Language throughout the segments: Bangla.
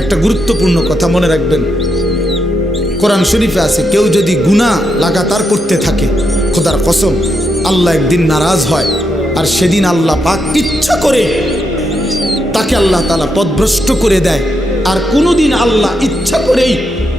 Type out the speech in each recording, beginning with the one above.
একটা গুরুত্বপূর্ণ কথা মনে রাখবেন। কোরআন শরীফে আছে, কেউ যদি গুনাহ লাগাতার করতে থাকে, খোদার কসম, আল্লাহ একদিন নারাজ হয়, আর সেদিন আল্লাহ পাক ইচ্ছা করে তাকে আল্লাহ তালা পদভ্রষ্ট করে দেয়, আর কোনোদিন আল্লাহ ইচ্ছা করেই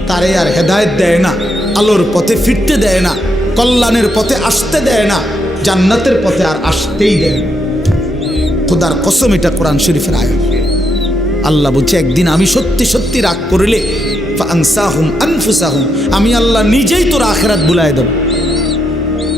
তারে আর হেদায়ত দেয় না, আলোর পথে ফিরতে দেয় না, কল্যাণের পথে আসতে দেয় না, জান্নাতের পথে আর আসতেই দেয় খোদার কসম এটা কোরআন শরীফের আয় আল্লাহ বলছে, একদিন আমি সত্যি সত্যি রাগ করলে আনসাহুম আনফুসাহুম, আমি আল্লাহ নিজেই তোর আখেরাত বুলায় দেব।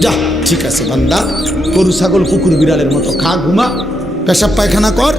যা, ঠিক আছে বান্দা, গরু, ছাগল, কুকুর, বিড়ালের মতো খা, ঘুমা, পেশাব, পায়খানা কর,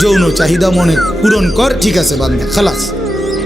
যৌন চাহিদা, মনে পূরণ কর, ঠিক আছে বান্দা, খালাস।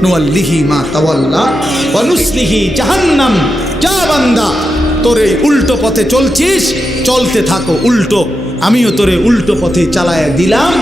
নুয়াল্লিহি মা তাওয়াল্লা ওয়ানুসলিহি জাহান্নাম। যা বান্দা, তোর এই উল্টো পথে চলছিস, চলতে থাকো উল্টো। আমিও তোরে উল্টো পথে চালায় দিলাম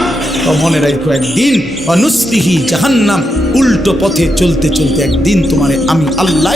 মনে রাখো একদিন, অনুস্তিহি জাহান্নাম, উল্টো পথে চলতে চলতে একদিন তোমারে আমি আল্লাহ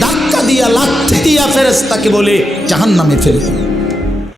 ধাক্কা দিয়া, লাথি দিয়া ফেরেস্তাকে বলে জাহান্নামে ফেলে।